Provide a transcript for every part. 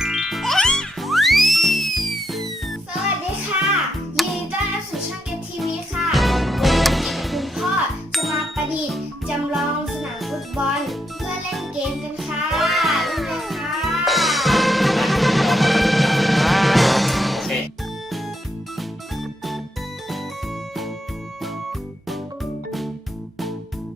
Oh!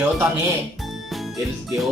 ดี๋ยวตอนนี้ เดี๋ยวเดี๋ยว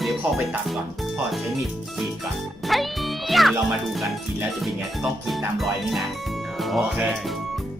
เดี๋ยวพ่อไปตัดก่อนพ่อใช้มีดกรีดก่อนโอเคเรามาดูกันกรีดแล้วจะเป็นไงต้องกรีดตามรอยนี่นะโอเค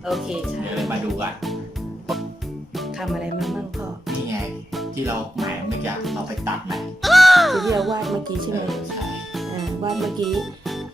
โอเคค่ะเดี๋ยวเรามาดูกันทำอะไรมาบ้างพ่อนี่ไงที่เราหมายเมื่อกี้เราไปตัดไหมคือที่เราวาดเมื่อกี้ใช่ไหมเออใช่อ่าวาดเมื่อกี้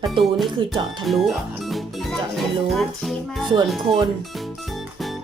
ประตูนี่คือเจาะทะลุเจาะทะลุไปเลยเจาะทะลุชี้มาส่วนคน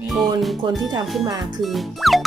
นี่คนคนที่ทำขึ้นมาคือปู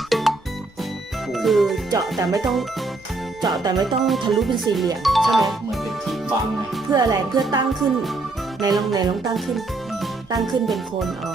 คือเจาะแต่ไม่ต้องเจาะแต่ไม่ต้องทะลุเป็นสี่เหลี่ยมใช่ไหมเหมือนเป็นที่บังไงเพื่ออะไรเพื่อตั้งขึ้นในลองในลองตั้งขึ้นอืมตั้งขึ้นเป็นคนอ๋อ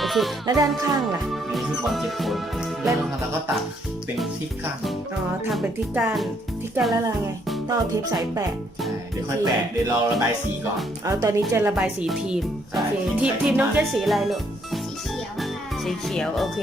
โอเคแล้วด้านข้างล่ะนี่คือบอลเจ็ดคนแล้วเราก็ตัดเป็นที่กั้นอ๋อทำเป็นที่ก้านที่ก้านแล้วอะไรไงต้องเอาเทปสายแปะใช่เดี๋ยวค่อยแปะเดี๋ยวเราระบายสีก่อนเอาตอนนี้จะระบายสีทีมใช่โอเคทีทีมมใส่ทีมน้องมาเจ๊สีอะไรลูกสีเขียวค่ะสีเขียวโอเค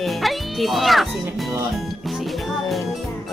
ทีมพ่พ่ออสีสีไหนน้ำเงินสีน้ำเงิน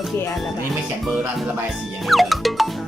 โอเคอันระอันบายนี้ไม่เขียนเบอร์เรานระบายสีอย่างเดียวเลย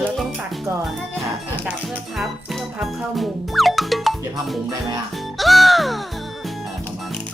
เอาแล้วต้องตัดก่อนอะอะตัดเพื่อพับเพื่อพับเข้ามุมเย็บผ้ามุมได้ไหมอะอ่าประมาณนี้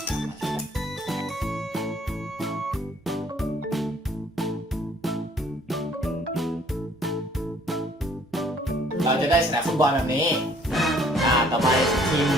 เราจะได้สนามฟุตบอลแบบนี้ อ่า ต่อไปทีม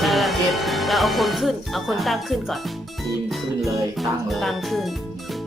ทีมเก็ตเราเอาคนขึ้น เอาคนตั้งขึ้นก่อน ทีมขึ้นเลยตั้งเลยตั้งขึ้น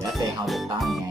แล้วแต่เขาจะตั้งไง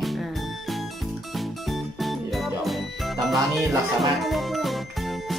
ตำรานี้เราสามารถ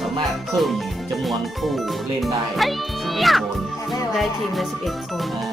สามารถเพิ่มจำนวนผู้เล่นได้สี่คนได้ทีมละ11 คน อ่า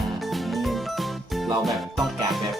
นี่เราแบบต้องการแบบ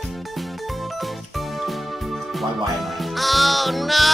ไวๆหน่อย Oh no!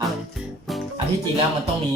อะอันที่จริงแล้วมันต้องมี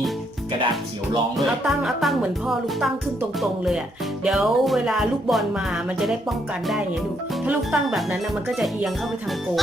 กระดาษเขียวรองด้วย เอาตั้งเอาตั้งเหมือนพ่อลูกตั้งขึ้นตรงๆเลยอะ เดี๋ยวเวลาลูกบอลมา มันจะได้ป้องกันได้ไงลูก ถ้าลูกตั้งแบบนั้นนะมันก็จะเอียงเข้าไปทางโกน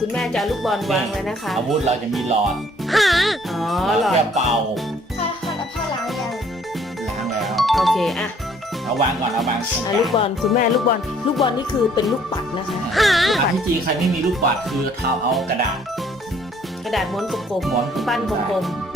คุณแม่จะเอาลูกบอลวางเลยนะคะ อาวุธเราจะมีหลอดอ๋อหลอแค่ดเป่าพ่อพ่อแล้วพ่อล้างยังล้างแล้ว โอเคอะเอาวางก่อนเอาวางตรงอะกลูลากงบอลคุณแม่ลูกบอลลูกบอลนี่คือเป็นลูกปัดนะคะอันที่จริงใครไม่มีลูกปัดคือทำเอากระดาษ กระดาษม้วนกลมม้วนกลมๆๆปั้นกลมๆ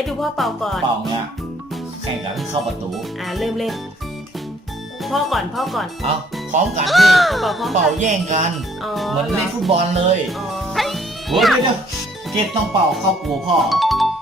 ป่าก่อนเกดดูพ่อเป่าก่อน เป่าเนี่ยแข่งกันเข้าประตู อ่าเริ่มเล่น พ่อก่อนพ่อก่อน เอ้าพร้อมกันที่เป่าพร้อมเป่ากันแย่งกัน อ๋อเหมือนเล่นฟุตบอลเลยอ๋อเฮ้ยเดี๋ยวเดี๋ยวเกตต้องเป่าเข้าโกพ่อ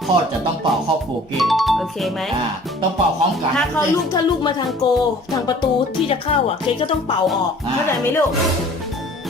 พ่อจะต้องเป่าเข้าโกเกตโอเคไหม อ่า ต้องเป่าพร้อมกัน ถ้าเขาลูกถ้าลูกมาทางโก ทางประตูที่จะเข้าอะ เกดก็ต้องเป่าออกเข้าใจไหมลูก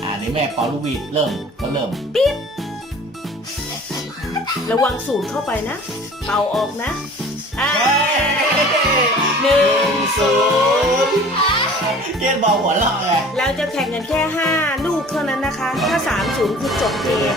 อ่านี่แม่เป่าลูกหวีดเริ่มก็เริ่ม ระวังสูดเข้าไปนะ เป่าออกนะอ่าหนึ่งศูนย์เกตบอกหัวเราะไงเราจะแข่งกันแค่ 5 ลูกเท่านั้นนะคะ ถ้า 3 0คือจบเกม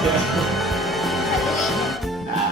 อ่า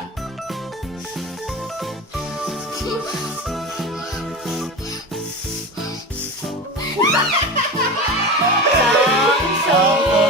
สองศู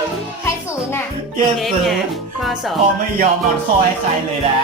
นย์ใครศูนย์อะ เกตเกมซื้ไงอข้อ สองพ่อไม่ยอมหมอนคอให้ใครเลยนะ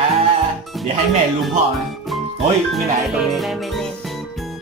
เดี๋ยวให้แม่ลุมพ่อไหมโอ้ยไม่ไหนไม่ตรงเล่นนี้แม่ไม่เล่น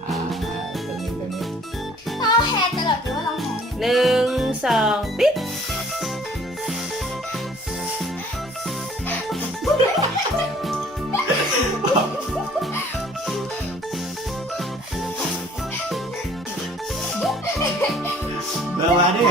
อ่าตรงนี้ตรงนี้พ่อแพ้ตลอดเลยว่าเราแพ้หนึ่งสองปิ๊บเดินมาดิ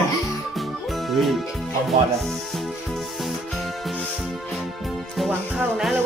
เฮ้ยทำบอลอะระ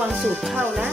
วังสูดเข้านะ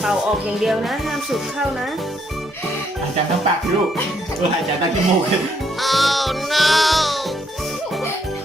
เป่าออกอย่างเดียวนะ ห้ามสูดเข้านะหายใจทั้งปากสิลูกเออหายใจทั้งจมูก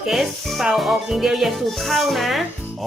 เกสเป่าออกอย่างเดียวอย่าสูดเข้านะ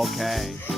Okay. เ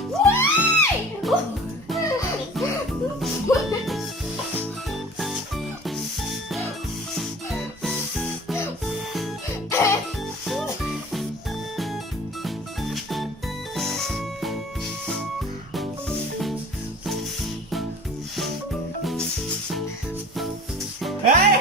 ฮ้ย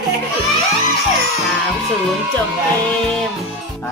สามศูนย์จบเกม อะ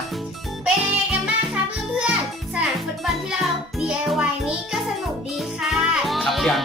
เป็นยังไงกันบ้างคะเพื่อนๆ สนามฟุตบอลที่เรา DIY นี้ก็สนุกดีค่ะขับเตียง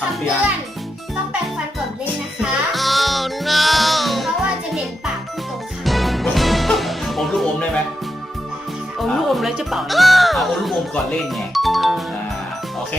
ขับคำเตียเตืงอนต้องแปรงฟันก่อนเล่นนะคะเพราะว่าจะเหม็นปากผู้ตรงข้ามอมลูกอมได้ไหมอมลูกอมแล้วจะเป่านะเอาอมลูกอมก่อนเล่นไงอ่าอ่า โอเค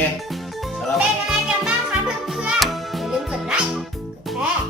สำหรับ เป็นยังไงกันบ้างคะเพื่อนๆ อย่าลืมกดไลค์ กดแชร์